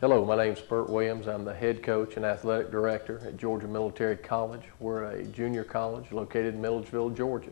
Hello, my name is Burt Williams. I'm the head coach and athletic director at Georgia Military College. We're a junior college located in Milledgeville, Georgia.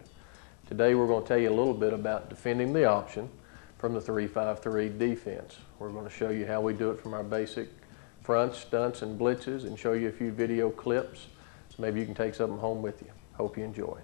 Today we're going to tell you a little bit about defending the option from the 3-5-3 defense. We're going to show you how we do it from our basic fronts, stunts, and blitzes and show you a few video clips so maybe you can take something home with you. Hope you enjoy.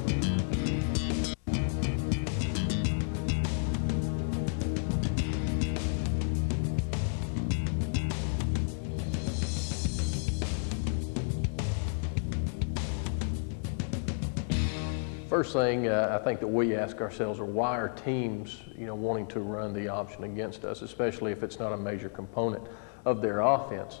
Thing uh, I think that we ask ourselves are why are teams, you know, wanting to run the option against us, especially if it's not a major component of their offense.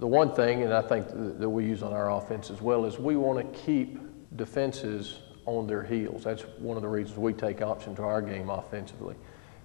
The one thing, and I think that we use on our offense as well, is we want to keep defenses on their heels. That's one of the reasons we take option to our game offensively.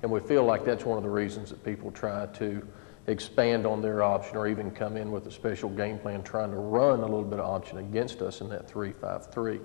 And we feel like that's one of the reasons that people try to expand on their option or even come in with a special game plan trying to run a little bit of option against us in that 3-5-3.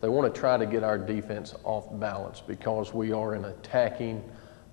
They want to try to get our defense off balance because we are an attacking,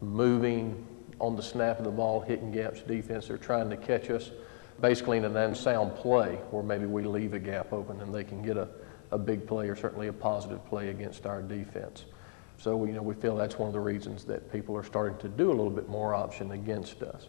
moving, on the snap of the ball, hitting gaps defense. They're trying to catch us basically in an unsound play where maybe we leave a gap open and they can get a, a big play or certainly a positive play against our defense. So, you know, we feel that's one of the reasons that people are starting to do a little bit more option against us.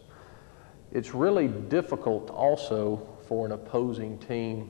It's really difficult also for an opposing team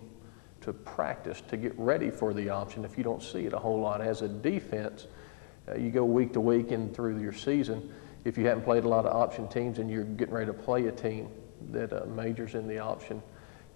to practice to get ready for the option if you don't see it a whole lot. As a defense, uh, you go week to week and through your season. If you haven't played a lot of option teams and you're getting ready to play a team that uh, majors in the option,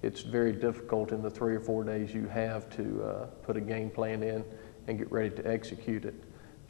it's very difficult in the three or four days you have to uh, put a game plan in and get ready to execute it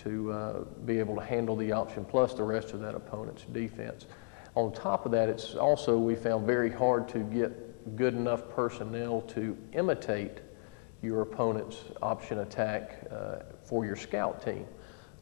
to uh, be able to handle the option plus the rest of that opponent's defense. On top of that, it's also we found very hard to get good enough personnel to imitate your opponent's option attack uh, for your scout team.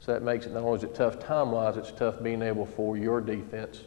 So that makes it not only is it tough time-wise, it's tough being able for your defense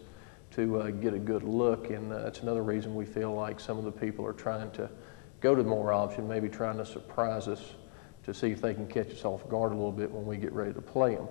to uh, get a good look. And uh, that's another reason we feel like some of the people are trying to go to more option, maybe trying to surprise us to see if they can catch us off guard a little bit when we get ready to play them.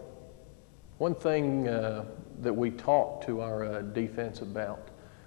One thing uh, that we talk to our uh, defense about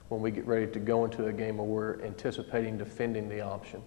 when we get ready to go into a game where we're anticipating defending the option.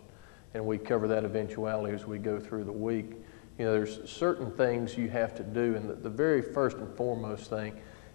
And we cover that eventuality as we go through the week. You know, there's certain things you have to do, and the, the very first and foremost thing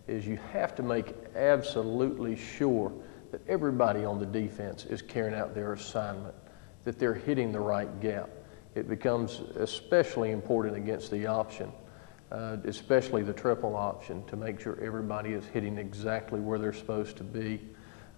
is you have to make absolutely sure that everybody on the defense is carrying out their assignment, that they're hitting the right gap. It becomes especially important against the option, uh, especially the triple option, to make sure everybody is hitting exactly where they're supposed to be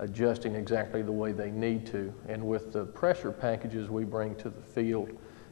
adjusting exactly the way they need to. And with the pressure packages we bring to the field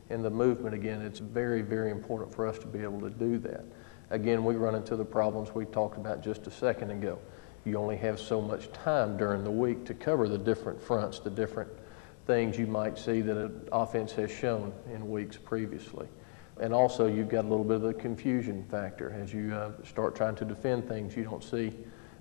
and the movement, again, it's very, very important for us to be able to do that. Again, we run into the problems we talked about just a second ago. You only have so much time during the week to cover the different fronts, the different things you might see that an offense has shown in weeks previously. And also, you've got a little bit of the confusion factor as you uh, start trying to defend things you don't see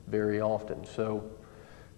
very often. So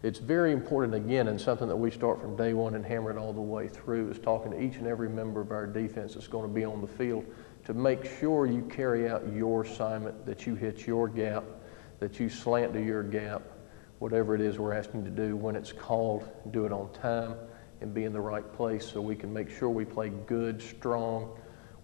it's very important again and something that we start from day one and hammer it all the way through is talking to each and every member of our defense that's going to be on the field to make sure you carry out your assignment, that you hit your gap, that you slant to your gap, whatever it is we're asking you to do when it's called, do it on time and be in the right place so we can make sure we play good, strong,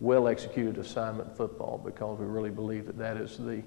well executed assignment football because we really believe that that is the,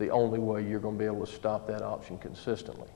the only way you're going to be able to stop that option consistently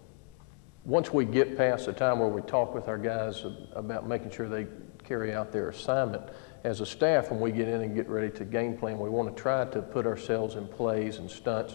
once we get past the time where we talk with our guys about making sure they carry out their assignment, as a staff, when we get in and get ready to game plan, we want to try to put ourselves in plays and stunts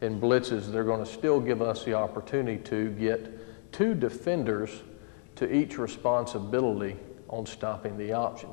and blitzes. They're going to still give us the opportunity to get two defenders to each responsibility on stopping the option.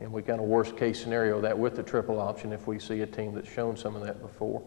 And we kind of worst case scenario that with the triple option if we see a team that's shown some of that before.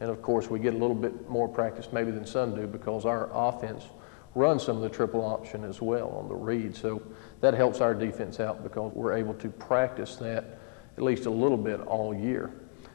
And of course, we get a little bit more practice maybe than some do because our offense – run some of the triple option as well on the read. So that helps our defense out because we're able to practice that at least a little bit all year.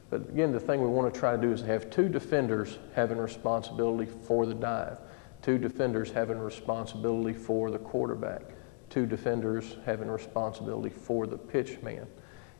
But again, the thing we want to try to do is have two defenders having responsibility for the dive, two defenders having responsibility for the quarterback, two defenders having responsibility for the pitch man.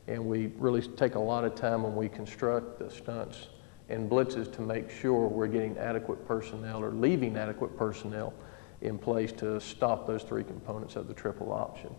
And we really take a lot of time when we construct the stunts and blitzes to make sure we're getting adequate personnel or leaving adequate personnel in place to stop those three components of the triple option.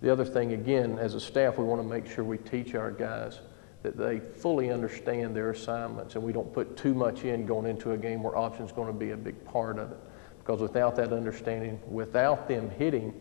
The other thing, again, as a staff, we want to make sure we teach our guys that they fully understand their assignments and we don't put too much in going into a game where option is going to be a big part of it. Because without that understanding, without them hitting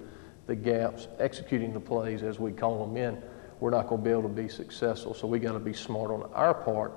the gaps, executing the plays as we call them in, we're not going to be able to be successful. So we got to be smart on our part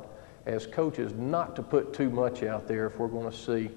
as coaches not to put too much out there if we're going to see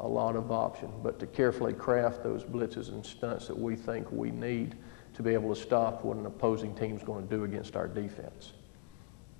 a lot of option, but to carefully craft those blitzes and stunts that we think we need to be able to stop what an opposing team is going to do against our defense.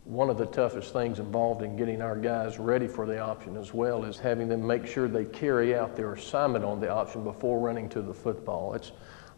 One of the toughest things involved in getting our guys ready for the option as well is having them make sure they carry out their assignment on the option before running to the football. It's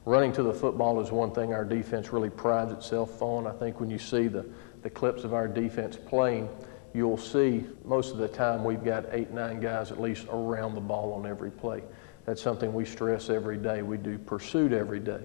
running to the football is one thing our defense really prides itself on. I think when you see the, the clips of our defense playing, you'll see most of the time we've got eight, nine guys at least around the ball on every play. That's something we stress every day. We do pursuit every day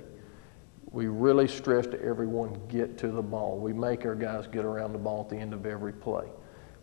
we really stress to everyone get to the ball. We make our guys get around the ball at the end of every play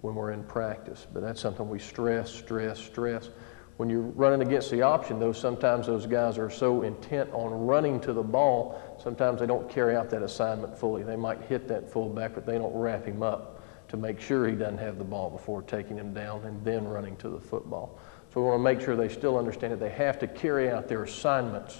when we're in practice. But that's something we stress, stress, stress. When you're running against the option, though, sometimes those guys are so intent on running to the ball, sometimes they don't carry out that assignment fully. They might hit that fullback, but they don't wrap him up to make sure he doesn't have the ball before taking him down and then running to the football. So we want to make sure they still understand that they have to carry out their assignments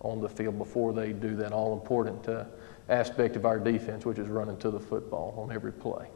on the field before they do that all important uh, aspect of our defense, which is running to the football on every play.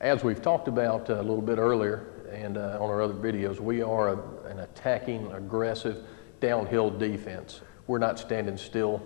As we've talked about uh, a little bit earlier and uh, on our other videos, we are a, an attacking, aggressive, downhill defense. We're not standing still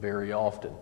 very often.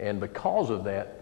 And because of that,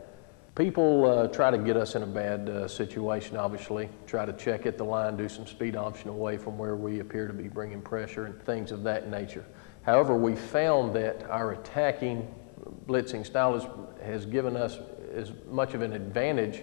People uh, try to get us in a bad uh, situation, obviously, try to check at the line, do some speed option away from where we appear to be bringing pressure and things of that nature. However, we found that our attacking blitzing style is, has given us as much of an advantage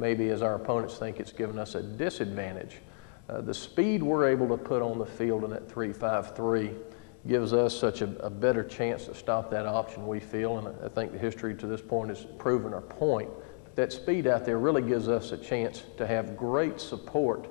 maybe as our opponents think it's given us a disadvantage. Uh, the speed we're able to put on the field in that 3-5-3 gives us such a, a, better chance to stop that option, we feel, and I think the history to this point has proven our point. That speed out there really gives us a chance to have great support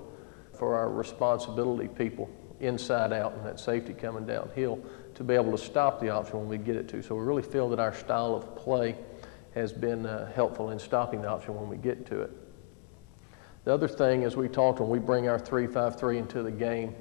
for our responsibility people inside out and that safety coming downhill to be able to stop the option when we get it to. So we really feel that our style of play has been uh, helpful in stopping the option when we get to it. The other thing, as we talked, when we bring our 3-5-3 into the game,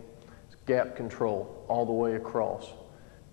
gap control all the way across.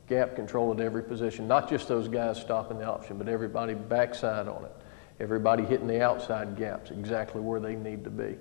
Gap control at every position, not just those guys stopping the option, but everybody backside on it. Everybody hitting the outside gaps exactly where they need to be.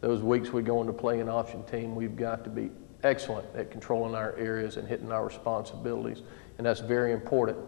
Those weeks we go into play an option team, we've got to be excellent at controlling our areas and hitting our responsibilities. And that's very important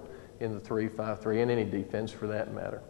in the 3-5-3 and any defense for that matter.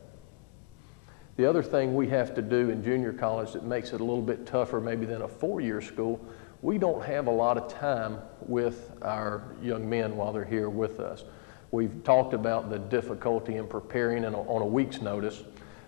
The other thing we have to do in junior college that makes it a little bit tougher maybe than a four-year school, we don't have a lot of time with our young men while they're here with us. We've talked about the difficulty in preparing on a week's notice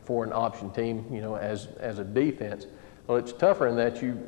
for an option team, you know, as, as a defense. Well, it's tougher in that you,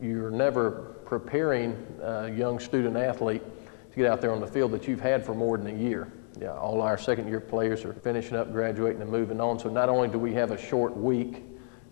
you're never preparing a young student athlete to get out there on the field that you've had for more than a year. Yeah, all our second year players are finishing up, graduating, and moving on. So not only do we have a short week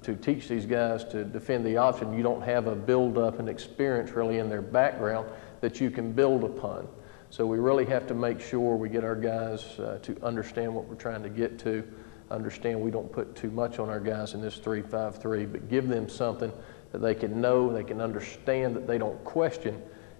to teach these guys to defend the option, you don't have a build up and experience really in their background that you can build upon. So we really have to make sure we get our guys uh, to understand what we're trying to get to, understand we don't put too much on our guys in this 3-5-3, but give them something that they can know, they can understand, that they don't question,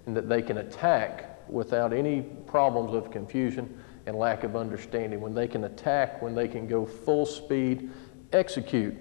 and that they can attack without any problems of confusion and lack of understanding. When they can attack, when they can go full speed, execute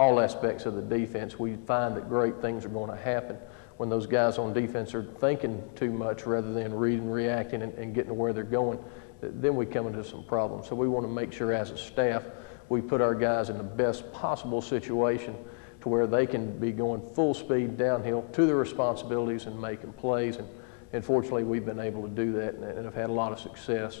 all aspects of the defense, we find that great things are going to happen. When those guys on defense are thinking too much rather than reading, reacting, and, and getting to where they're going, then we come into some problems. So we want to make sure as a staff we put our guys in the best possible situation to where they can be going full speed downhill to their responsibilities and making plays. And, and fortunately, we've been able to do that and, and have had a lot of success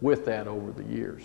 with that over the years.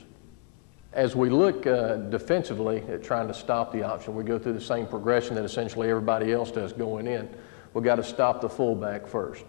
As we look uh, defensively at trying to stop the option, we go through the same progression that essentially everybody else does going in. We've got to stop the fullback first,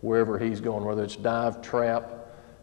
wherever he's going, whether it's dive, trap,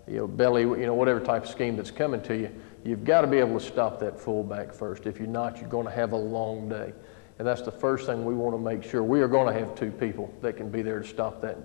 you know, belly, you know, whatever type of scheme that's coming to you. You've got to be able to stop that fullback first. If you're not, you're going to have a long day. And that's the first thing we want to make sure. We are going to have two people that can be there to stop that,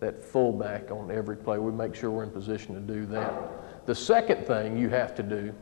that fullback on every play. We make sure we're in position to do that. The second thing you have to do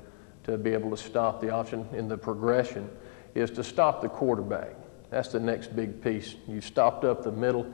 to be able to stop the option in the progression is to stop the quarterback. That's the next big piece. You stopped up the middle.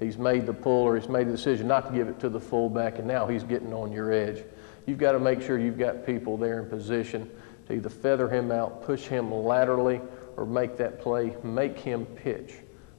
He's made the pull or he's made the decision not to give it to the fullback, and now he's getting on your edge. You've got to make sure you've got people there in position to either feather him out, push him laterally, or make that play, make him pitch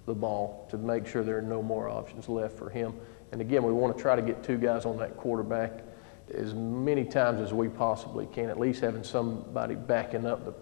the ball to make sure there are no more options left for him. And again, we want to try to get two guys on that quarterback as many times as we possibly can, at least having somebody backing up the,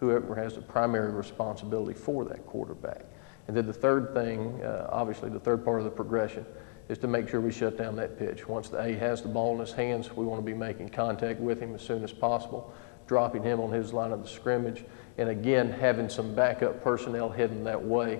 whoever has the primary responsibility for that quarterback. And then the third thing, uh, obviously the third part of the progression, is to make sure we shut down that pitch. Once the A has the ball in his hands, we want to be making contact with him as soon as possible, dropping him on his line of the scrimmage, and again, having some backup personnel heading that way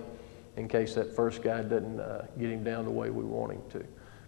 in case that first guy doesn't uh, get him down the way we want him to.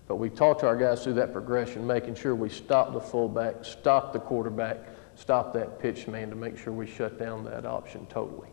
But we talked to our guys through that progression, making sure we stop the fullback, stop the quarterback, stop that pitch man to make sure we shut down that option totally.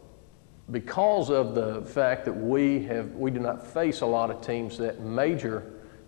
Because of the fact that we have we do not face a lot of teams that major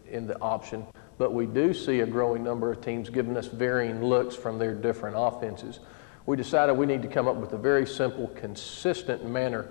in the option, but we do see a growing number of teams giving us varying looks from their different offenses. We decided we need to come up with a very simple, consistent manner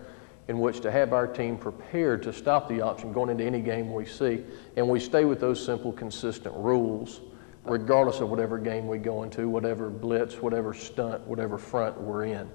in which to have our team prepared to stop the option going into any game we see. And we stay with those simple, consistent rules, regardless of whatever game we go into, whatever blitz, whatever stunt, whatever front we're in.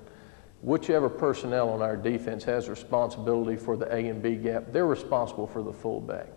Whichever personnel on our defense has responsibility for the A and B gap, they're responsible for the fullback.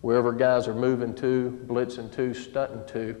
Wherever guys are moving to, blitzing to, stunting to,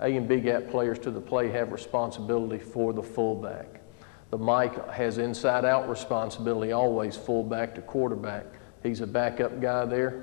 A and B gap players to the play have responsibility for the fullback. The Mike has inside out responsibility always, fullback to quarterback. He's a backup guy there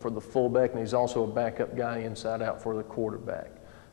for the fullback, and he's also a backup guy inside out for the quarterback.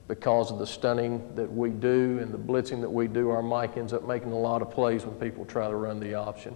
Because of the stunting that we do and the blitzing that we do, our Mike ends up making a lot of plays when people try to run the option.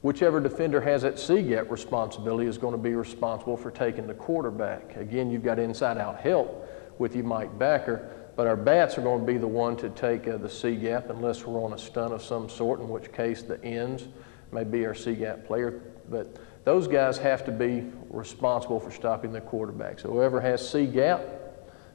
Whichever defender has that gap responsibility is going to be responsible for taking the quarterback. Again, you've got inside out help with you, Mike Backer but our bats are going to be the one to take uh, the C gap unless we're on a stunt of some sort, in which case the ends may be our C gap player. But those guys have to be responsible for stopping the quarterback. So whoever has C gap,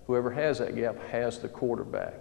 whoever has that gap has the quarterback.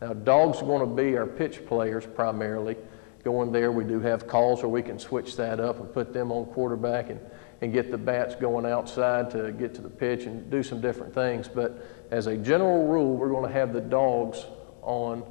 Now, dogs are going to be our pitch players primarily. Going there, we do have calls where we can switch that up and put them on quarterback and, and get the bats going outside to get to the pitch and do some different things. But as a general rule, we're going to have the dogs on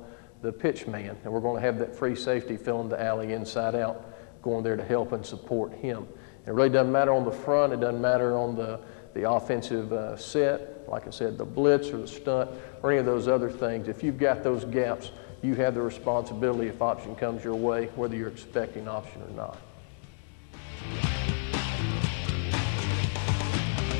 the pitch man, and we're going to have that free safety filling the alley inside out, going there to help and support him. It really doesn't matter on the front, it doesn't matter on the, the offensive uh, set, like I said, the blitz or the stunt or any of those other things. If you've got those gaps, you have the responsibility if option comes your way, whether you're expecting option or not.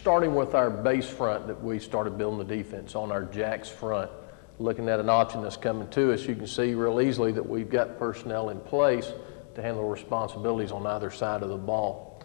Starting with our base front that we started building the defense on our jacks front, looking at an option that's coming to us, you can see real easily that we've got personnel in place to handle responsibilities on either side of the ball.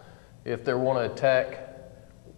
If they want to attack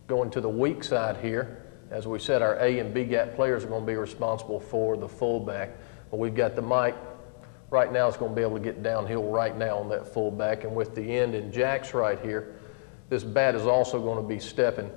going to the weak side here, as we said, our A and B gap players are going to be responsible for the fullback. But we've got the Mike right now is going to be able to get downhill right now on that fullback. And with the end in jacks right here, this bat is also going to be stepping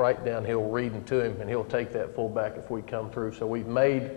right downhill reading to him, and he'll take that fullback if we come through. So we've made,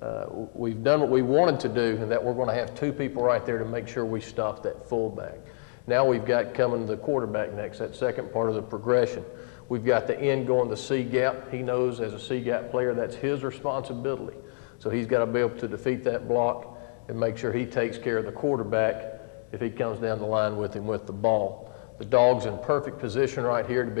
uh, we've done what we wanted to do, and that we're going to have two people right there to make sure we stop that fullback. Now we've got coming to the quarterback next, that second part of the progression. We've got the end going to C gap. He knows as a C gap player that's his responsibility. So he's got to be able to defeat that block and make sure he takes care of the quarterback if he comes down the line with him with the ball. The dog's in perfect position right here to be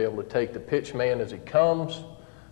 able to take the pitch man as he comes.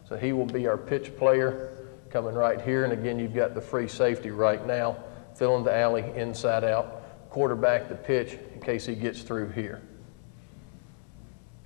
So he will be our pitch player coming right here. And again, you've got the free safety right now, filling the alley inside out, quarterback the pitch in case he gets through here.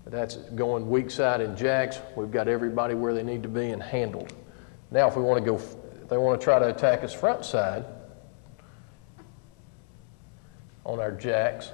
That's going weak side in jacks. We've got everybody where they need to be and handled. Now, if we want to go, if they want to try to attack us front side on our jacks,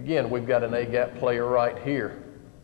again, we've got an A-gap player right here.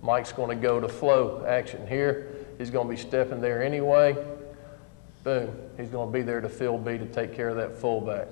Mike's going to go to flow action here. He's going to be stepping there anyway. Boom. He's going to be there to fill B to take care of that fullback.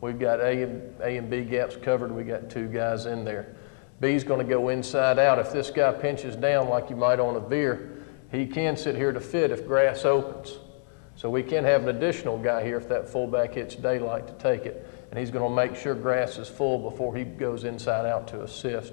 We've got A and, A and B gaps covered. We got two guys in there. B's going to go inside out. If this guy pinches down like you might on a veer, he can sit here to fit if grass opens. So we can have an additional guy here if that fullback hits daylight to take it. And he's going to make sure grass is full before he goes inside out to assist.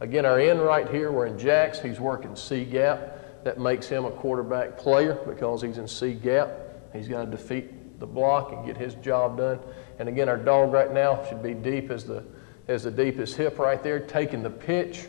Again, our end right here, we're in jacks. He's working C gap. That makes him a quarterback player because he's in C gap. He's got to defeat the block and get his job done. And again, our dog right now should be deep as the, as the deepest hip right there, taking the pitch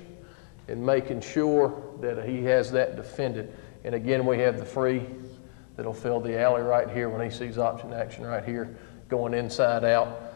and making sure that he has that defended. And again, we have the free that'll fill the alley right here when he sees option action right here, going inside out.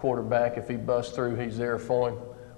Quarterback, if he busts through, he's there for him,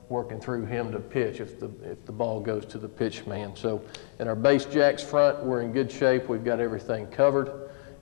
working through him to pitch if the, if the ball goes to the pitch man. So in our base jacks front, we're in good shape. We've got everything covered,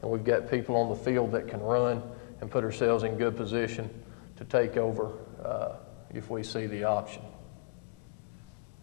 and we've got people on the field that can run and put ourselves in good position to take over uh, if we see the option.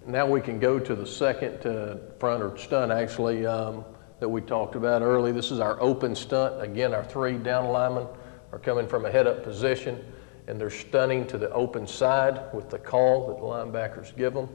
Now we can go to the second uh, front or stunt actually um, that we talked about early. This is our open stunt. Again, our three down linemen are coming from a head up position and they're stunting to the open side with the call that the linebackers give them.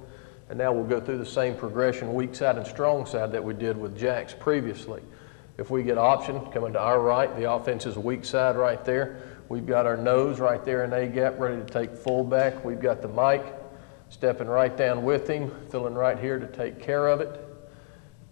And now we'll go through the same progression, weak side and strong side that we did with jacks previously. If we get option coming to our right, the offense is weak side right there. We've got our nose right there in A gap ready to take fullback. We've got the Mike stepping right down with him, filling right here to take care of it.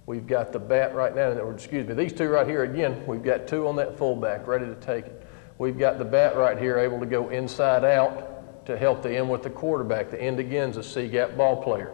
We've got the bat right now, or excuse me, these two right here again, we've got two on that fullback ready to take it. We've got the bat right here able to go inside out to help the end with the quarterback. The end again is a C-gap ball player.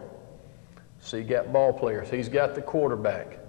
C-gap ball player. So he's got the quarterback.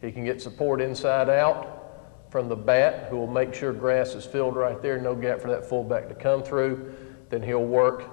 He can get support inside out from the bat, who will make sure grass is filled right there, no gap for that fullback to come through. Then he'll work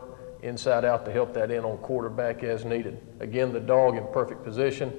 inside out to help that in on quarterback as needed. Again, the dog in perfect position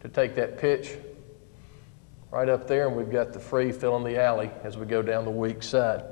to take that pitch right up there, and we've got the free filling the alley as we go down the weak side.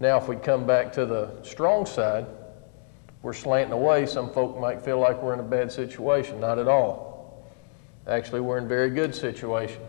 Now, if we come back to the strong side, we're slanting away. Some folk might feel like we're in a bad situation. Not at all. Actually, we're in a very good situation.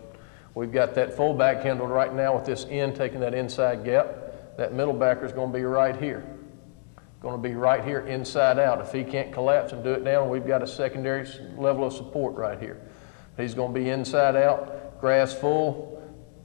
We've got that fullback handled right now with this end taking that inside gap. That middle backer is going to be right here. Going to be right here inside out. If he can't collapse and do it down, we've got a secondary level of support right here. He's going to be inside out, grass full.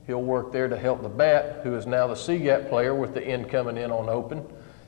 He'll work there to help the bat, who is now the C-gap player with the end coming in on open.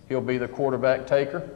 He'll be the quarterback taker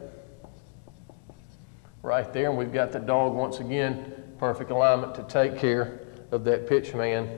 right there. And we've got the dog once again, perfect alignment to take care of that pitch man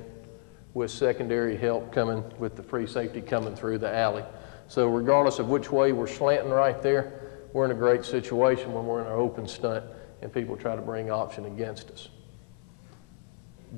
with secondary help coming with the free safety coming through the alley. So regardless of which way we're slanting right there, we're in a great situation when we're in our open stunt and people try to bring option against us.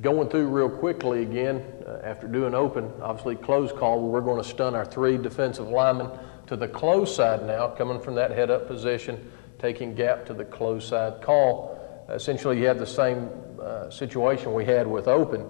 Going through real quickly again, uh, after doing open, obviously close call, we're going to stun our three defensive linemen to the close side now, coming from that head up position, taking gap to the close side call. Essentially, you have the same uh, situation we had with open,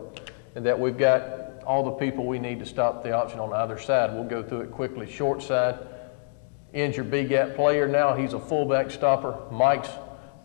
in that we've got all the people we need to stop the option on either side. We'll go through it quickly. Short side, ends your B gap player. Now he's a fullback stopper. Mike's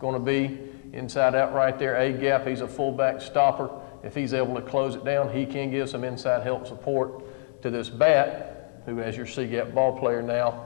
going to be inside out right there. A gap, he's a fullback stopper. If he's able to close it down, he can give some inside help support to this bat, who, as your C gap ball player now,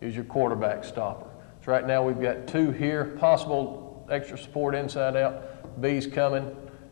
is your quarterback stopper. So right now we've got two here, possible extra support inside out. B's coming.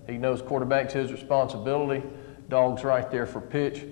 He knows quarterback's his responsibility. Dog's right there for pitch.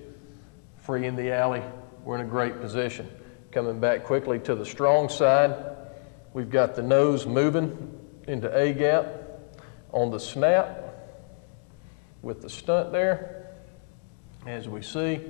Free in the alley. We're in a great position. Coming back quickly to the strong side, we've got the nose moving into A gap on the snap with the stunt there. As we see,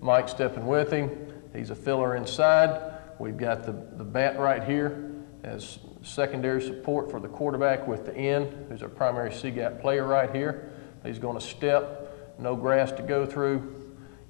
Mike stepping with him. He's a filler inside. We've got the, the bat right here as secondary support for the quarterback with the end, who's our primary C-gap player right here. He's going to step, no grass to go through,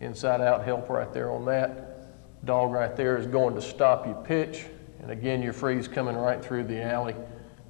inside out help right there on that. Dog right there is going to stop you pitch. And again, your freeze coming right through the alley,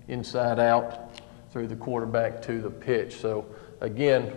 inside out, through the quarterback to the pitch. So again,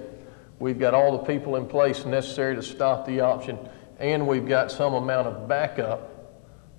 We've got all the people in place necessary to stop the option, and we've got some amount of backup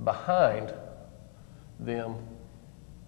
behind them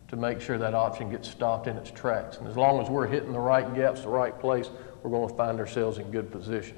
to make sure that option gets stopped in its tracks. And as long as we're hitting the right gaps, the right place, we're going to find ourselves in good position.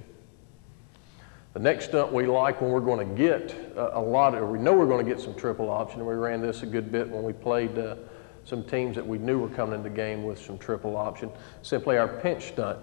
The next stunt we like when we're going to get a, lot, or we know we're going to get some triple option, and we ran this a good bit when we played uh, some teams that we knew were coming into the game with some triple option, simply our pinch stunt.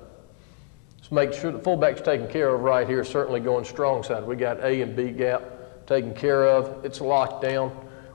Let's make sure the fullback's taken care of right here, certainly going strong side. We got A and B gap taken care of. It's locked down.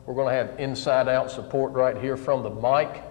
We're going to have inside out support right here from the Mike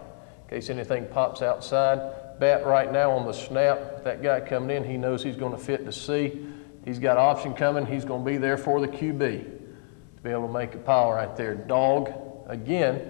in case anything pops outside. Bat right now on the snap. That guy coming in, he knows he's going to fit to C. He's got option coming. He's going to be there for the QB to be able to make a pile right there. Dog, again,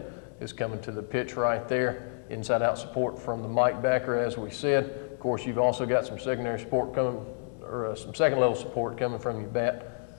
is coming to the pitch right there. Inside out support from the Mike backer, as we said. Of course, you've also got some secondary support coming, or uh, some second level support coming from your bat.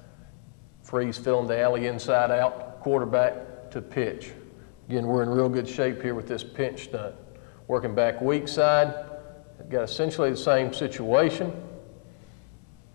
Freeze filling the alley inside out, quarterback to pitch. Again, we're in real good shape here with this pinch stunt. Working back weak side, got essentially the same situation.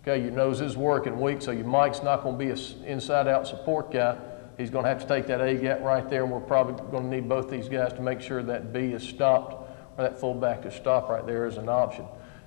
Okay, your nose is working weak, so your Mike's not going to be an inside out support guy. He's going to have to take that A gap right there, and we're probably going to need both these guys to make sure that B is stopped, or that fullback is stopped right there as an option.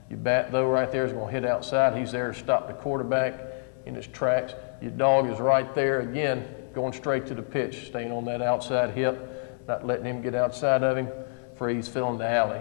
Your bat, though, right there is going to hit outside. He's there to stop the quarterback in his tracks. Your dog is right there again, going straight to the pitch, staying on that outside hip, not letting him get outside of him. Freeze filling the alley.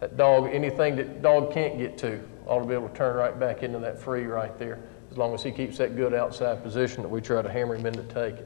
That dog, anything that dog can't get to, ought to be able to turn right back into that free right there, as long as he keeps that good outside position that we try to hammer him into taking.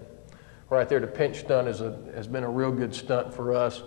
Right there, the pinch stunt is a, has been a real good stunt for us.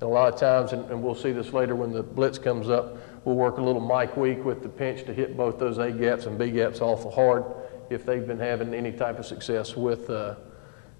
And a lot of times, and, and we'll see this later when the blitz comes up, we'll work a little Mike weak with the pinch to hit both those A gaps and B gaps awful hard if they've been having any type of success with, uh,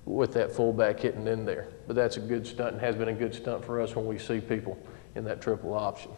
with that fullback hitting in there. But that's a good stunt and has been a good stunt for us when we see people in that triple option.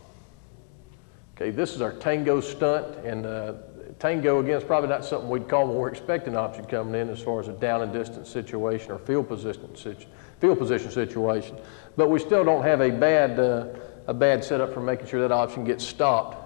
Okay, this is our tango stunt, and uh, tango again is probably not something we'd call when we're expecting option coming in as far as a down and distance situation or field position situ- field position situation. But we still don't have a bad uh, a bad setup for making sure that option gets stopped.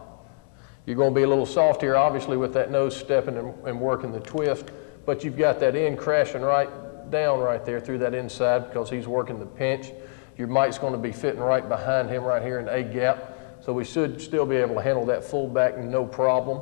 You're going to be a little soft here, obviously, with that nose stepping and, and working the twist, but you've got that end crashing right down right there through that inside because he's working the pinch. Your Mike's going to be fitting right behind him right here in A gap. So we should still be able to handle that fullback no problem.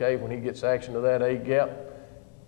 Okay, when he gets action to that A gap,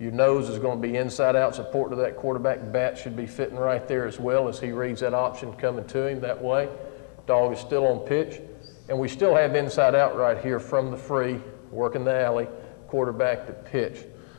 your nose is going to be inside out support to that quarterback. Bat should be fitting right there as well as he reads that option coming to him that way. Dog is still on pitch. And we still have inside out right here from the free, working the alley, quarterback to pitch.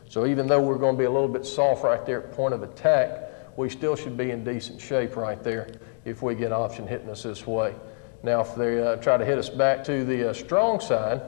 So even though we're going to be a little bit soft right there at point of attack, we still should be in decent shape right there if we get option hitting us this way. Now, if they uh, try to hit us back to the uh, strong side,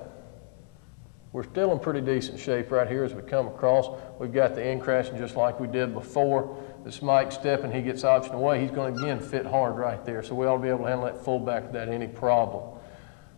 we're still in pretty decent shape right here as we come across. We've got the end crashing just like we did before. This Mike stepping, he gets option away. He's going to again fit hard right there. So we ought to be able to handle that fullback without any problem.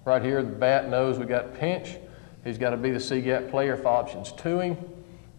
Right here, the bat knows we got pinch. He's got to be the C-gap player if options to him.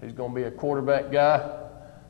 He's going to be a quarterback guy.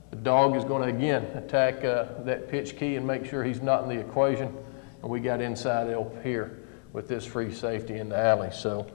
The dog is going to again attack uh, that pitch key and make sure he's not in the equation. And we got inside help here with this free safety in the alley. So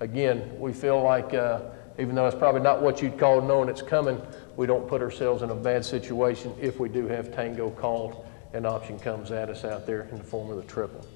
again, we feel like uh, even though it's probably not what you'd call knowing it's coming, we don't put ourselves in a bad situation if we do have tango called and option comes at us out there in the form of the triple.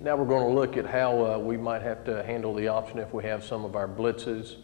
Now we're going to look at how uh, we might have to handle the option if we have some of our blitzes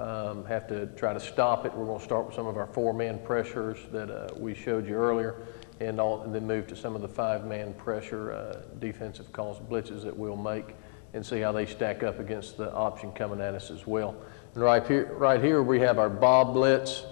um, have to try to stop it. We're going to start with some of our four-man pressures that uh, we showed you earlier, and, all, and, then move to some of the five-man pressure uh, defensive calls blitzes that we'll make, and see how they stack up against the option coming at us as well. And right here, right here we have our bob blitz.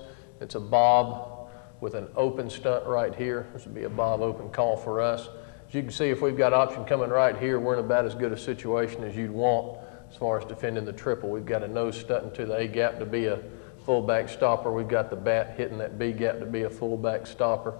It's a bob with an open stunt right here. This would be a bob open call for us. As you can see, if we've got option coming right here, we're in about as good a situation as you'd want as far as defending the triple. We've got a nose stunting to the A gap to be a fullback stopper. We've got the bat hitting that B gap to be a fullback stopper.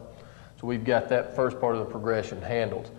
So we've got that first part of the progression handled.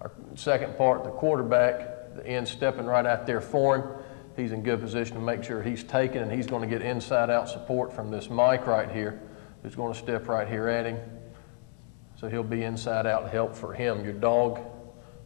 Our second part, the quarterback, the end stepping right out there for him. He's in good position to make sure he's taken and he's going to get inside out support from this Mike right here. who's going to step right here at him. So he'll be inside out help for him. Your dog,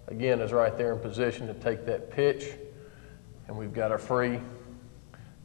again, is right there in position to take that pitch. And we've got our free,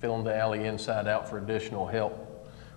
filling the alley inside out for additional help.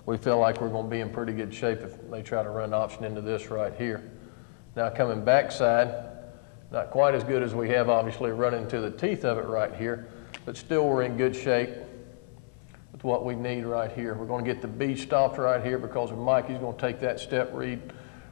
We feel like we're going to be in pretty good shape if they try to run option into this right here. Now coming backside, not quite as good as we have obviously running to the teeth of it right here, but still we're in good shape with what we need right here. We're going to get the B stopped right here because of Mike, he's going to take that step read,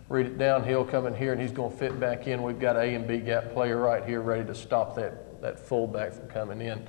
read it downhill, coming here, and he's going to fit back in. We've got A and B gap player right here ready to stop that, that fullback from coming in.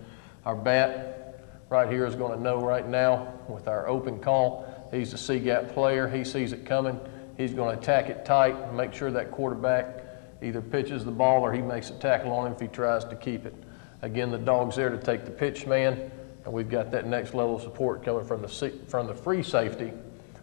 Our bat right here is going to know right now with our open call, he's the C gap player. He sees it coming. He's going to attack it tight and make sure that quarterback either pitches the ball or he makes a tackle on him if he tries to keep it. Again, the dog's there to take the pitch man, and we've got that next level of support coming from the, from the free safety,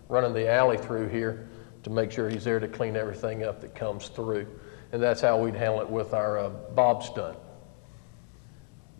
running the alley through here to make sure he's there to clean everything up that comes through. And that's how we'd handle it with our uh, bob stunt.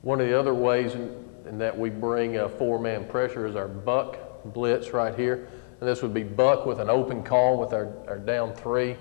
One of the other ways in, in that we bring a four-man pressure is our buck blitz right here. And this would be buck with an open call with our, our down three,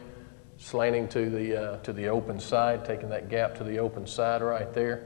slanting to the, uh, to the open side, taking that gap to the open side right there.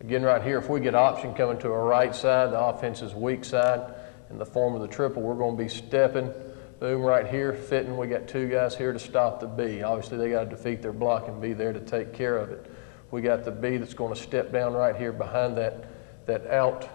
Again, right here, if we get option coming to our right side, the offense's weak side, in the form of the triple, we're going to be stepping, boom, right here, fitting. We got two guys here to stop the B. Obviously, they got to defeat their block and be there to take care of it. We got the B that's going to step down right here behind that, that out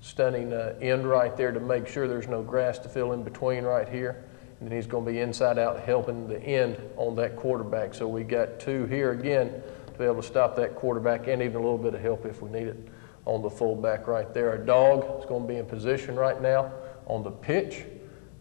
stunning uh, end right there to make sure there's no grass to fill in between right here. And then he's going to be inside out helping the end on that quarterback. So we got two here again to be able to stop that quarterback and even a little bit of help if we need it on the fullback right there. Our dog is going to be in position right now on the pitch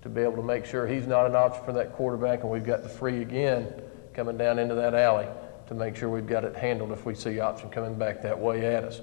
to be able to make sure he's not an option for that quarterback. And we've got the free again coming down into that alley to make sure we've got it handled if we see option coming back that way at us.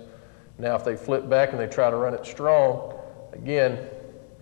Now, if they flip back and they try to run it strong, again,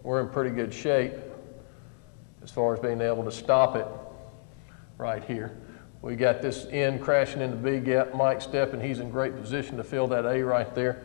we're in pretty good shape as far as being able to stop it right here. We got this end crashing into the B gap. Mike stepping, he's in great position to fill that A right there.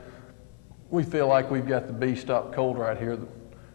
We feel like we've got the B stop cold right here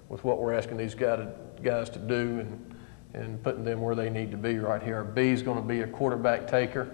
with what we're asking these guys to, guys to do and, and putting them where they need to be right here. Our B is going to be a quarterback taker.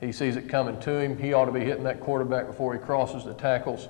He sees it coming to him. He ought to be hitting that quarterback before he crosses the tackles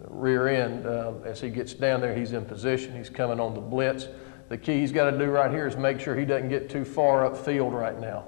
The rear end. Uh, as he gets down there, he's in position. He's coming on the blitz. The key he's got to do right here is make sure he doesn't get too far upfield right now.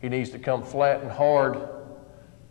He needs to come flat and hard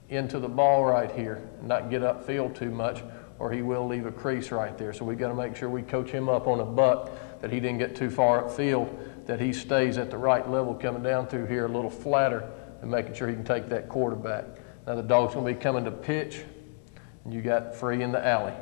into the ball right here, and not get upfield too much, or he will leave a crease right there. So we've got to make sure we coach him up on a buck that he didn't get too far upfield, that he stays at the right level coming down through here a little flatter and making sure he can take that quarterback. Now the dog's going to be coming to pitch, and you got free in the alley.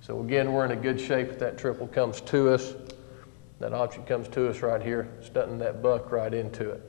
So again, we're in a good shape if that triple comes to us. That option comes to us right here, stunting that buck right into it.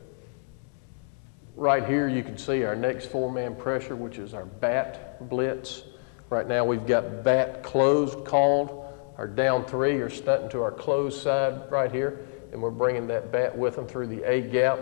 Right here, you can see our next four-man pressure, which is our bat blitz. Right now, we've got bat closed called. Our down three are stunting to our closed side right here, and we're bringing that bat with them through the A gap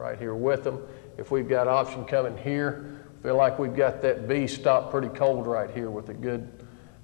right here with them. If we've got option coming here, feel like we've got that B stopped pretty cold right here with a good,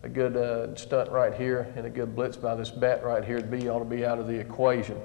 a good uh, stunt right here and a good blitz by this bat right here. B ought to be out of the equation.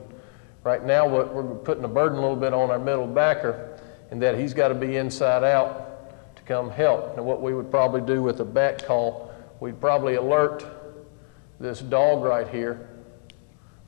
Right now, what we're putting a burden a little bit on our middle backer in that he's got to be inside out to come help. And what we would probably do with a bat call, we'd probably alert this dog right here,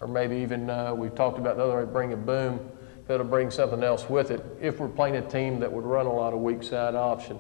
or maybe even uh, we've talked about the other way, bring a boom that'll bring something else with it if we're playing a team that would run a lot of weak side option.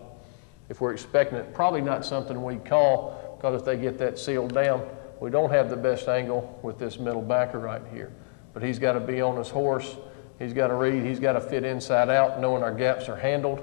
If we're expecting it, probably not something we'd call because if they get that sealed down, we don't have the best angle with this middle backer right here. But he's got to be on his horse. He's got to read. He's got to fit inside out, knowing our gaps are handled.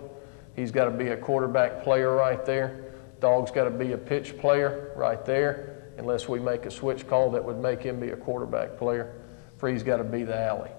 He's got to be a quarterback player right there. Dog's got to be a pitch player right there, unless we make a switch call that would make him be a quarterback player. Free's got to be the alley.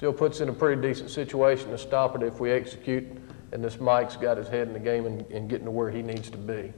Still puts in a pretty decent situation to stop it if we execute, and this Mike's got his head in the game and, and getting to where he needs to be.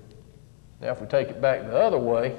Now, if we take it back the other way,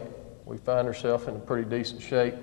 we find ourselves in a pretty decent shape.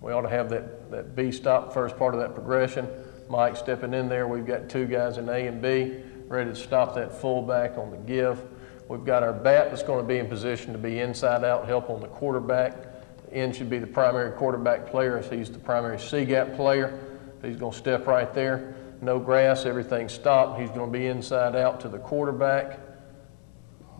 We ought to have that, that B stop first part of that progression. Mike stepping in there. We've got two guys in A and B ready to stop that fullback on the give. We've got our bat that's going to be in position to be inside out, help on the quarterback N should be the primary quarterback player as he's the primary C-gap player. He's going to step right there. No grass, everything stopped. He's going to be inside out to the quarterback.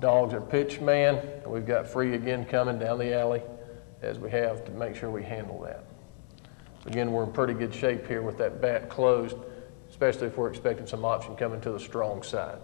Dogs are pitch man. We've got free again coming down the alley as we have to make sure we handle that. Again, we're in pretty good shape here with that bat closed, especially if we're expecting some option coming to the strong side.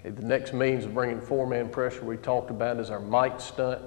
Okay, the next means of bringing four-man pressure we talked about is our Mike stunt.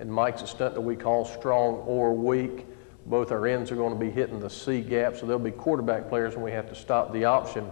And Mike's a stunt that we call strong or weak. Both our ends are going to be hitting the C gap, so they'll be quarterback players when we have to stop the option.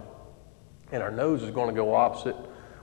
And our nose is going to go opposite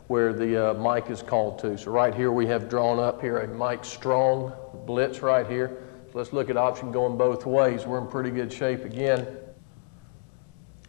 where the uh, Mike is called to. So right here we have drawn up here a Mike Strong blitz right here. So let's look at option going both ways. We're in pretty good shape again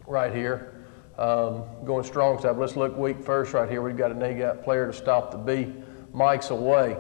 right here. Um, going strong side. Let's look weak first right here. We've got an A-gap player to stop the B. Mike's away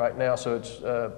right now, so it's uh,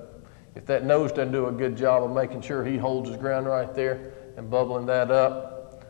if that nose doesn't do a good job of making sure he holds his ground right there and bubbling that up,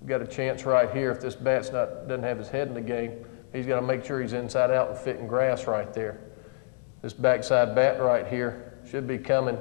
we've got a chance right here. If this bat's not doesn't have his head in the game, he's got to make sure he's inside out and fitting grass right there. This backside bat right here should be coming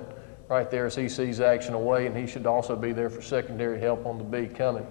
right there as he sees action away, and he should also be there for secondary help on the B coming.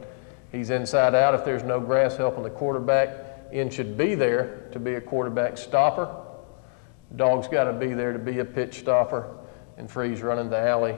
He's inside out if there's no grass helping the quarterback. In should be there to be a quarterback stopper. Dog's got to be there to be a pitch stopper, and Freeze running the alley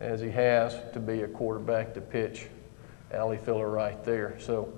as he has to be a quarterback to pitch alley filler right there. So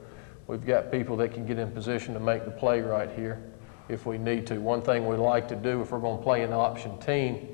we've got people that can get in position to make the play right here if we need to. One thing we like to do if we're going to play an option team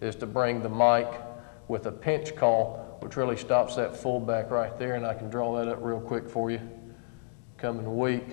is to bring the Mike with a pinch call, which really stops that fullback right there, and I can draw that up real quick for you. Coming weak.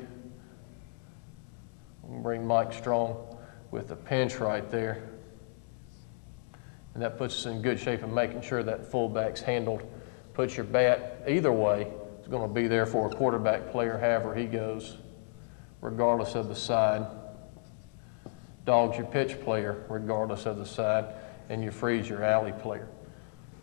Bring Mike Strong with a pinch right there. And that puts us in good shape of making sure that fullback's handled. Puts your bat either way. It's going to be there for a quarterback player, however he goes, regardless of the side. Dog's your pitch player, regardless of the side. And you freeze your alley player.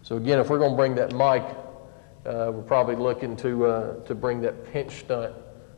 So again, if we're going to bring that Mike, uh, we're probably looking to, uh, to bring that pinch stunt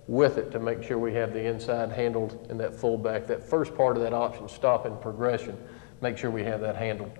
with it to make sure we have the inside handled in that fullback. That first part of that option, stop and progression, make sure we have that handled.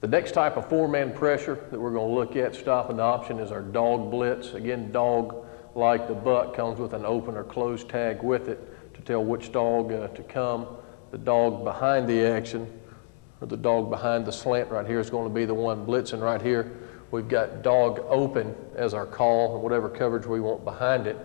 The next type of four-man pressure that we're going to look at stopping the option is our dog blitz. Again, dog, like the buck, comes with an open or closed tag with it to tell which dog uh, to come. The dog behind the action, or the dog behind the slant right here is going to be the one blitzing right here. We've got dog open as our call, whatever coverage we want behind it.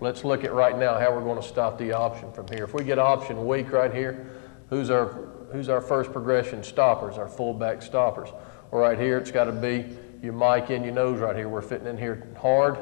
Let's look at right now how we're going to stop the option from here. If we get option weak right here, who's our, who's our first progression stoppers, our fullback stoppers? Well, right here, it's got to be your Mike in your nose right here. We're fitting in here hard,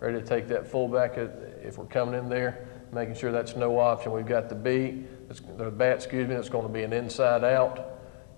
ready to take that fullback uh, if we're coming in there, making sure that's no option. We've got the B, the bat, excuse me, it's going to be an inside out.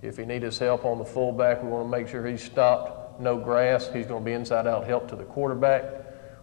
If he needs his help on the fullback, we want to make sure he's stopped no grass. He's going to be inside out help to the quarterback,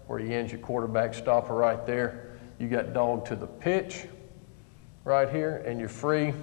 where he ends your quarterback stopper right there. You got dog to the pitch right here, and you're free.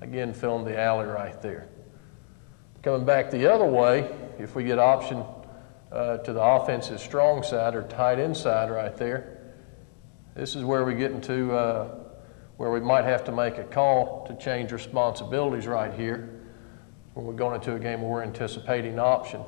Again, filling the alley right there. Coming back the other way, if we get option uh, to the offensive strong side or tight inside right there, this is where we get into uh, where we might have to make a call to change responsibilities right here when we're going into a game where we're anticipating option.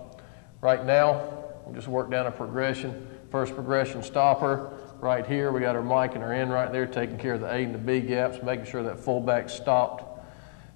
Right now, we just work down a progression. First progression stopper right here. We got our Mike and our end right there, taking care of the A and the B gaps, making sure that fullback stopped.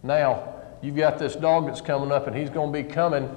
Now, you've got this dog that's coming up, and he's going to be coming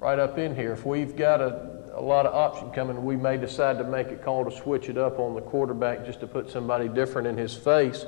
right up in here. If we've got a, a lot of option coming, we may decide to make a call to switch it up on the quarterback just to put somebody different in his face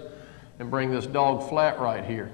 and bring this dog flat right here.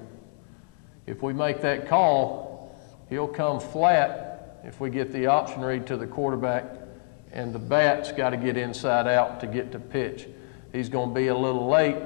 If we make that call, he'll come flat if we get the option read to the quarterback, and the bat's got to get inside out to get to pitch. He's going to be a little late,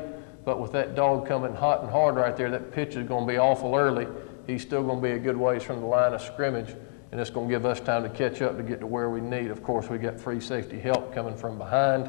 but with that dog coming hot and hard right there, that pitch is going to be awful early. He's still going to be a good ways from the line of scrimmage, and it's going to give us time to catch up to get to where we need. Of course, we got free safety help coming from behind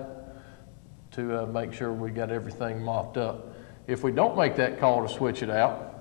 to uh, make sure we got everything mopped up. If we don't make that call to switch it out,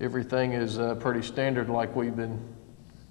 everything is uh, pretty standard like we've been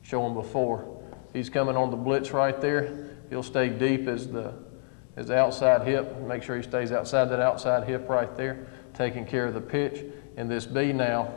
showing before. He's coming on the blitz right there. He'll stay deep as the, as the outside hip. Make sure he stays outside that outside hip right there, taking care of the pitch. And this B now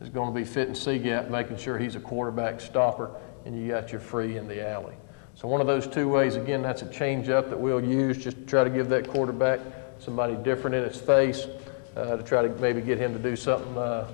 is going to be fitting C-gap, making sure he's a quarterback stopper, and you got your free in the alley. So one of those two ways, again, that's a change up that we'll use just to try to give that quarterback somebody different in his face uh, to try to maybe get him to do something uh,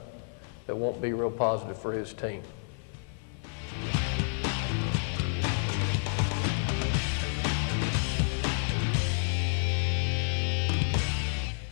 that won't be real positive for his team.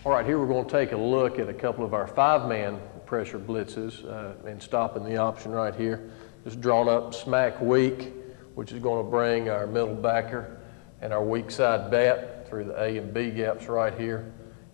All right, here we're going to take a look at a couple of our five-man pressure blitzes uh, and stopping the option right here. Just drawn up smack weak, which is going to bring our middle backer and our weak side bat through the A and B gaps right here.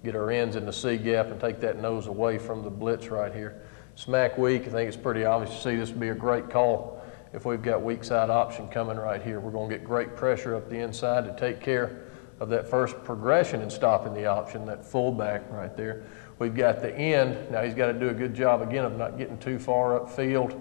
Get our ends in the C gap and take that nose away from the blitz right here. Smack weak, I think it's pretty obvious to see this would be a great call if we've got weak side option coming right here. We're going to get great pressure up the inside to take care of that first progression and stopping the option, that fullback right there. We've got the end. Now he's got to do a good job again of not getting too far upfield.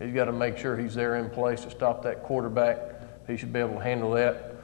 He's got to make sure he's there in place to stop that quarterback. He should be able to handle that.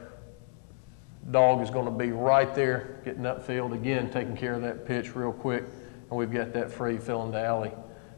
Dog is going to be right there, getting upfield again, taking care of that pitch real quick. And we've got that free filling the alley,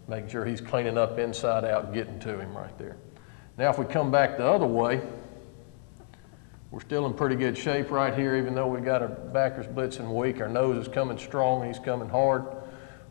making sure he's cleaning up inside out getting to him right there. Now, if we come back the other way, we're still in pretty good shape right here, even though we got our backers blitzing weak. Our nose is coming strong, he's coming hard.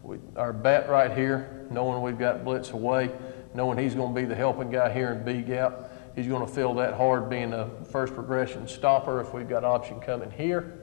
We, our bat right here, knowing we've got blitz away, knowing he's going to be the helping guy here in B gap. He's going to feel that hard being a first progression stopper if we've got option coming here.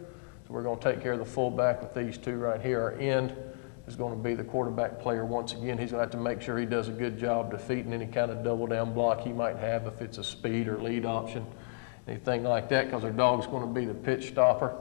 So we're going to take care of the fullback with these two right here. Our end is going to be the quarterback player once again. He's going to have to make sure he does a good job defeating any kind of double down block he might have if it's a speed or lead option anything like that because our dog's going to be the pitch stopper.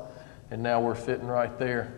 And now we're fitting right there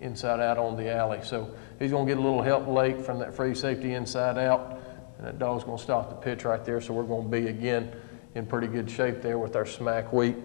inside out on the alley. So he's going to get a little help late from that free safety inside out. And that dog's going to stop the pitch right there. So we're going to be again in pretty good shape there with our smack weak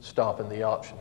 stopping the option.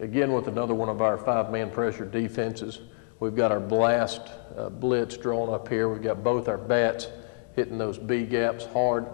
Again, with another one of our five man pressure defenses, we've got our blast uh, blitz drawn up here. We've got both our bats hitting those B gaps hard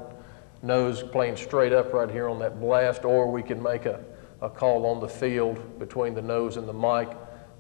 nose playing straight up right here on that blast, or we can make a, a call on the field between the nose and the mic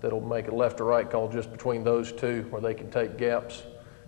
that'll make a left or right call just between those two where they can take gaps.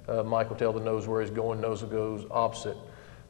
Uh, Mike will tell the nose where he's going, nose goes opposite.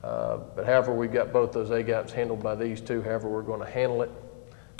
Uh, but however, we've got both those A gaps handled by these two, however we're going to handle it.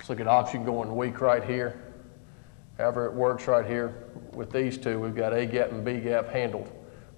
Let's look at option going weak right here. However it works right here with these two, we've got A gap and B gap handled.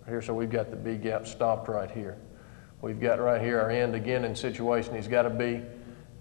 Right here, so we've got the B gap stopped right here. We've got right here our end again in situation. He's got to be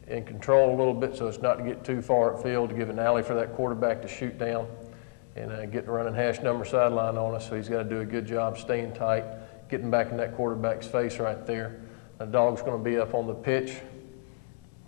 in control a little bit so it's not to get too far upfield to give an alley for that quarterback to shoot down and uh, get the running hash number sideline on us. So he's got to do a good job staying tight, getting back in that quarterback's face right there. The dog's going to be up on the pitch.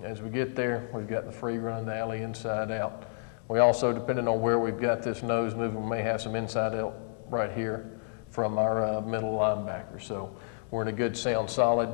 As we get there, we've got the free run, the alley inside out. We also, depending on where we've got this nose moving, we may have some inside out right here from our uh, middle linebacker. So we're in a good, sound, solid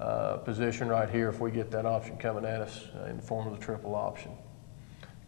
uh, position right here if we get that option coming at us uh, in the form of the triple option.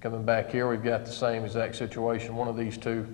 Coming back here, we've got the same exact situation. One of these two,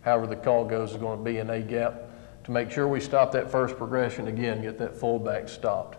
however the call goes, is going to be an A gap to make sure we stop that first progression again, get that fullback stopped.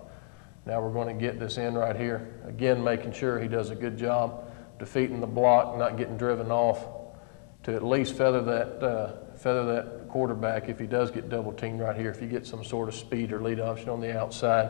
Now we're going to get this in right here, again making sure he does a good job defeating the block, not getting driven off to at least feather that, uh, feather that quarterback if he does get double teamed right here. If you get some sort of speed or lead option on the outside,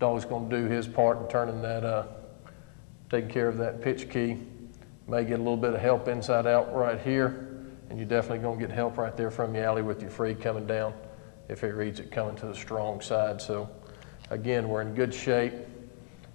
dog's going to do his part in turning that, uh, taking care of that pitch key. May get a little bit of help inside out right here, and you're definitely going to get help right there from the alley with your free coming down if he reads it coming to the strong side. So, again, we're in good shape.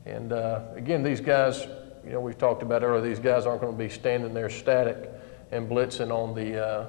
And uh, again, these guys, you know, we've talked about earlier, these guys aren't going to be standing there static and blitzing on the uh,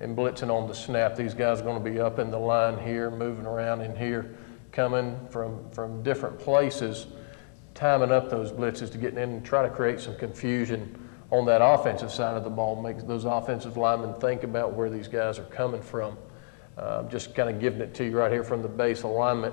and blitzing on the snap. These guys are going to be up in the line here, moving around in here, coming from, from different places, timing up those blitzes to get in and try to create some confusion on that offensive side of the ball, make those offensive linemen think about where these guys are coming from. Uh, just kind of giving it to you right here from the base alignment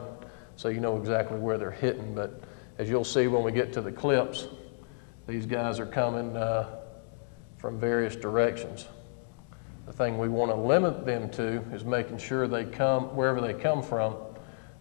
so you know exactly where they're hitting. But as you'll see when we get to the clips, these guys are coming uh, from various directions. The thing we want to limit them to is making sure they come, wherever they come from,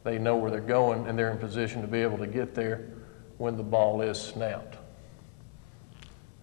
they know where they're going and they're in position to be able to get there when the ball is snapped.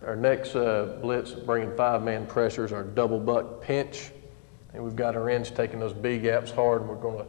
Our next uh, blitz, bringing five man pressures, our double buck pinch. And we've got our ends taking those B gaps hard, and we're going to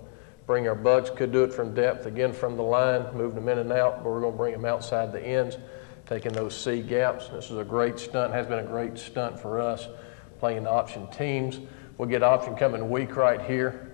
bring our bucks, could do it from depth, again from the line, moving them in and out, but we're going to bring them outside the ends, taking those C gaps. This is a great stunt, has been a great stunt for us, playing option teams. We'll get option coming weak right here.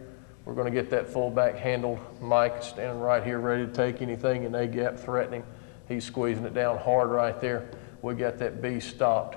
We're going to get that fullback handled. Mike standing right here, ready to take anything in A gap, threatening. He's squeezing it down hard right there. We got that B stopped.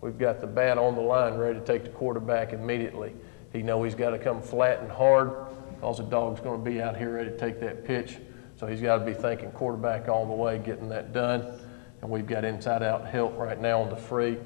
We've got the bat on the line, ready to take the quarterback immediately. He know he's got to come flat and hard, because the dog's going to be out here ready to take that pitch. So he's got to be thinking quarterback all the way, getting that done. And we've got inside-out help right now on the free,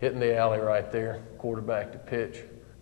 hitting the alley right there, quarterback to pitch,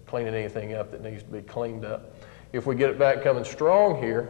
cleaning anything up that needs to be cleaned up. If we get it back coming strong here,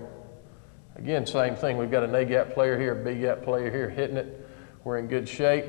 again, same thing. We've got an A-gap player here, a B-gap player here hitting it. We're in good shape.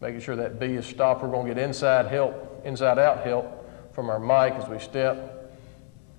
Making sure that B is stopped. We're going to get inside help, inside-out help from our Mike as we step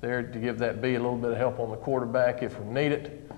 there to give that B a little bit of help on the quarterback if we need it.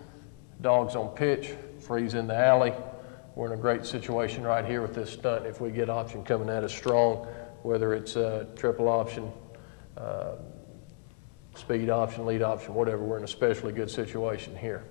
Dogs on pitch, freeze in the alley. We're in a great situation right here with this stunt if we get option coming at us strong, whether it's a triple option, uh, speed option, lead option, whatever. We're in a especially good situation here.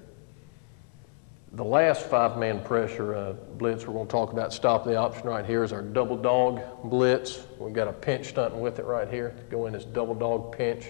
The last five-man pressure uh, blitz we're going to talk about, stop the option right here, is our double dog blitz. We've got a pinch stunting with it right here. Go in as double dog pinch,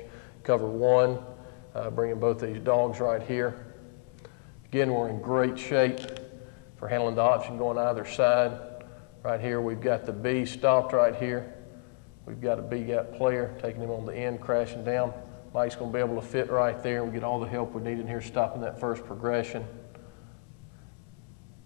cover one, uh, bringing both these dogs right here. Again, we're in great shape for handling the option going either side. Right here, we've got the B stopped right here. We've got a B gap player taking him on the end, crashing down. Mike's going to be able to fit right there. We get all the help we need in here stopping that first progression.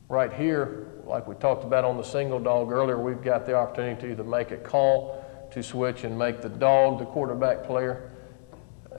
Right here, like we talked about on the single dog earlier, we've got the opportunity to either make a call to switch and make the dog the quarterback player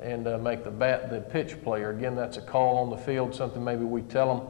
and uh, make the bat the pitch player. Again, that's a call on the field, something maybe we tell them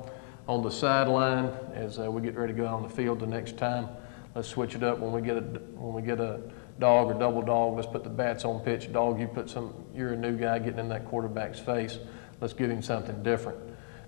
on the sideline as uh, we get ready to go on the field the next time. Let's switch it up when we get a when we get a dog or double dog. Let's put the bats on pitch. Dog, you put some. You're a new guy getting in that quarterback's face. Let's give him something different.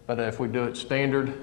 But if we do it standard,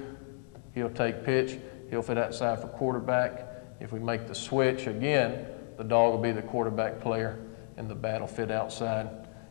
He'll take pitch. He'll fit outside for quarterback. If we make the switch again, the dog will be the quarterback player and the bat will fit outside,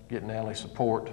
getting alley support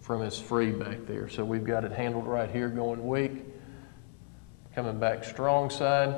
from his free back there. So we've got it handled right here going weak. Coming back strong side.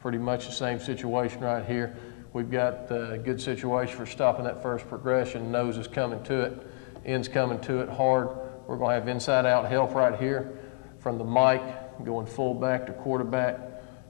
Pretty much the same situation right here. We've got a good situation for stopping that first progression. Nose is coming to it, end's coming to it hard. We're going to have inside out help right here from the Mike going full back to quarterback.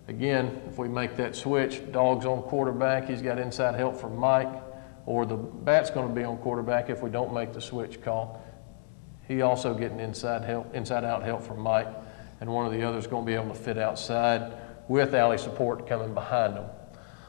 Again, if we make that switch, dog's on quarterback, he's got inside help from Mike, or the bat's going to be on quarterback if we don't make the switch call. He also getting inside help, inside out help from Mike, and one of the others going to be able to fit outside with alley support coming behind them.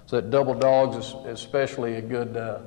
So that double dogs is especially a good uh,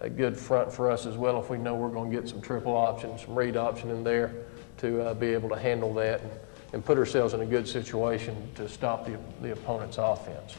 a good front for us as well if we know we're going to get some triple option, some read option in there to uh, be able to handle that and, and put ourselves in a good situation to stop the, the opponent's offense.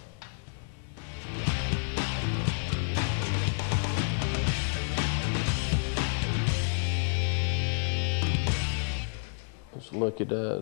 Let's look at uh,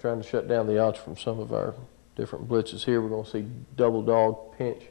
trying to shut down the option from some of our different blitzes here. We're going to see double dog pinch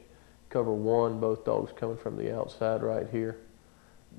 cover one, both dogs coming from the outside right here.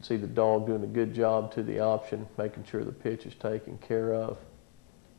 See the dog doing a good job to the option, making sure the pitch is taken care of.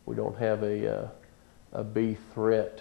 We don't have a, uh, a B threat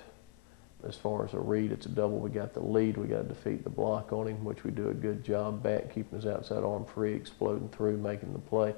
as far as a read. It's a double. We got the lead. We got to defeat the block on him, which we do a good job back, keeping his outside arm free, exploding through, making the play.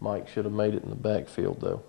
Mike should have made it in the backfield though.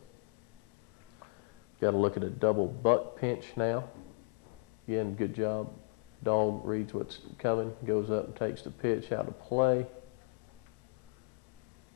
Got to look at a double buck pinch now. Again, good job Dog reads what's coming, goes up and takes the pitch out of play.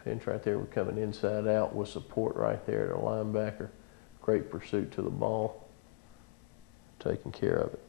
Pinch right there, we're coming inside out with support right there at linebacker. Great pursuit to the ball, taking care of it.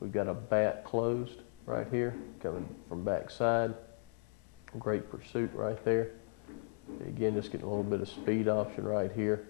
We've got a bat closed right here, coming from backside. Great pursuit right there. Again, just getting a little bit of speed option right here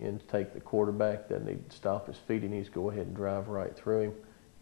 in to take the quarterback. Doesn't need to stop his feet. He needs to go ahead and drive right through him.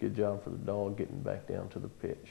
Good job for the dog getting back down to the pitch.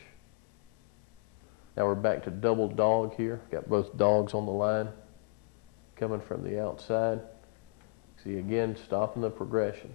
Now we're back to double dog here. Got both dogs on the line coming from the outside. See again, stopping the progression.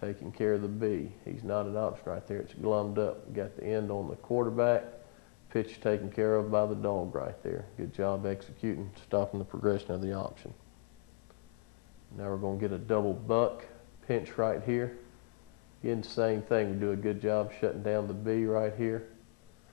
taking care of the B. He's not an option right there. It's glummed up. Got the end on the quarterback. Pitch taken care of by the dog right there. Good job executing, stopping the progression of the option. Now we're going to get a double buck pinch right here. Again, same thing. We do a good job shutting down the B right here.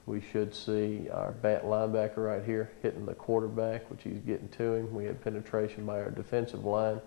We should see our bat linebacker right here hitting the quarterback, which he's getting to him. We had penetration by our defensive line.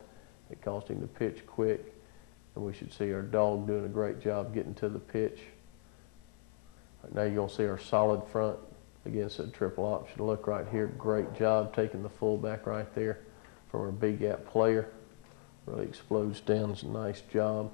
It caused him to pitch quick. And we should see our dog doing a great job getting to the pitch. Right now you're going to see our solid front against a triple option look right here. Great job taking the fullback right there from our B gap player. Really explodes down. It's a nice job.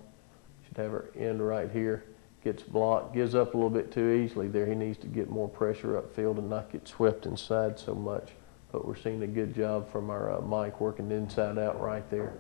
Should have our end right here. Gets blocked, gives up a little bit too easily there. He needs to get more pressure upfield and not get swept inside so much. But we're seeing a good job from our uh, Mike working inside out right there.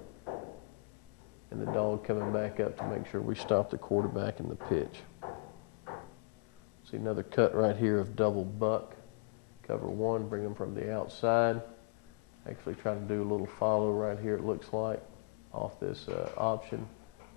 And the dog coming back up to make sure we stop the quarterback in the pitch. See another cut right here of double buck. Cover one, bring them from the outside. Actually trying to do a little follow right here, it looks like, off this uh, option.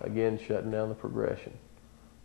Again, shutting down the progression.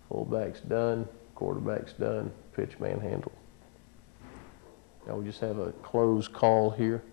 Fullback's done, quarterback's done, pitch manhandled. Now we just have a close call here.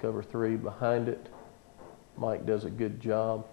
Cover three behind it. Mike does a good job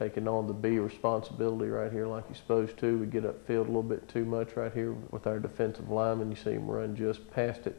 taking on the B responsibility right here like he's supposed to. We get upfield a little bit too much right here with our defensive lineman. You see him run just past it.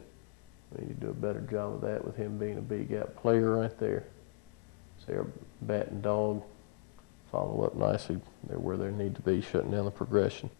We need to do a better job of that with him being a B gap player right there. See our bat and dog follow up nicely. Where they need to be, shutting down the progression.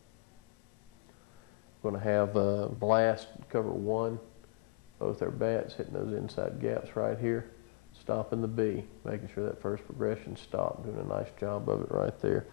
Going to have uh, blast cover one. Both our bats hitting those inside gaps right here stopping the B, making sure that first progression stopped, doing a nice job of it right there.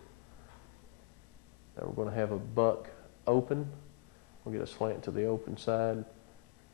Now we're going to have a buck open. We'll get a slant to the open side,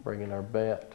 bringing our bat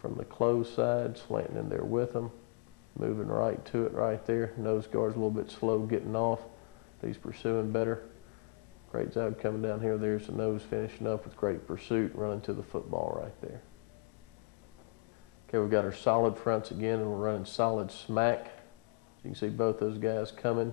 from the closed side, slanting in there with them, moving right to it right there. Nose guard's a little bit slow getting off. He's pursuing better. Great job coming down here. There's the nose finishing up with great pursuit, running to the football right there. Okay, we've got our solid fronts again, and we're running solid smack. So you can see both those guys coming.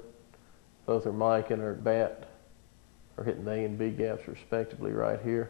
Both are Mike and our bat are hitting the A and B gaps respectively right here.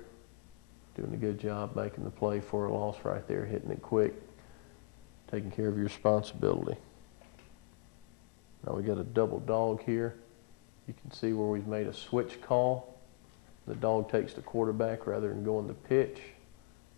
Doing a good job making the play for a loss right there, hitting it quick, taking care of your responsibility. Now we got a double dog here. You can see where we've made a switch call. The dog takes the quarterback rather than going to pitch.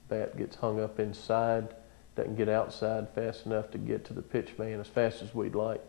Bat gets hung up inside doesn't get outside fast enough to get to the pitch man as fast as we'd like.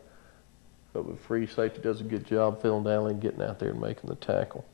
But with free safety does a good job filling down and getting out there and making the tackle.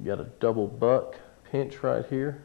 You got a double buck pinch right here.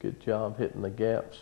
Good job hitting the gaps.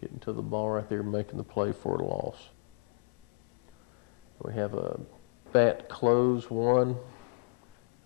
Getting to the ball right there, making the play for a loss. We have a bat close one.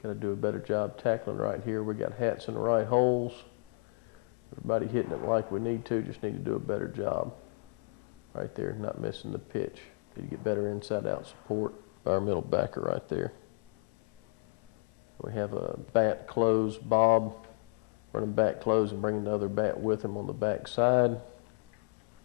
Got to do a better job tackling right here. We got hats in the right holes. Everybody hitting it like we need to, just need to do a better job. Right there, not missing the pitch. Need to get better inside out support by our middle backer right there. We have a bat close, Bob, running back close and bringing the other bat with him on the back side.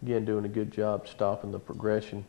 Again, doing a good job stopping the progression.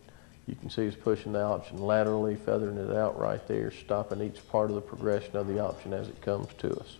You can see he's pushing the option laterally, feathering it out right there, stopping each part of the progression of the option as it comes to us.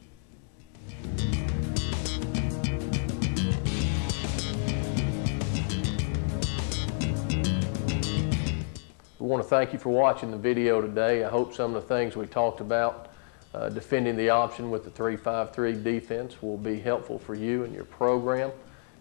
We want to thank you for watching the video today. I hope some of the things we talked about uh, defending the option with the 3-5-3 defense will be helpful for you and your program.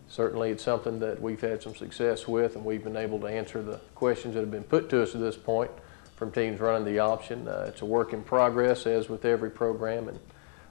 Certainly it's something that we've had some success with and we've been able to answer the questions that have been put to us at this point from teams running the option. Uh, it's a work in progress as with every program and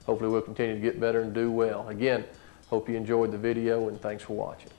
hopefully we'll continue to get better and do well. Again, hope you enjoyed the video and thanks for watching.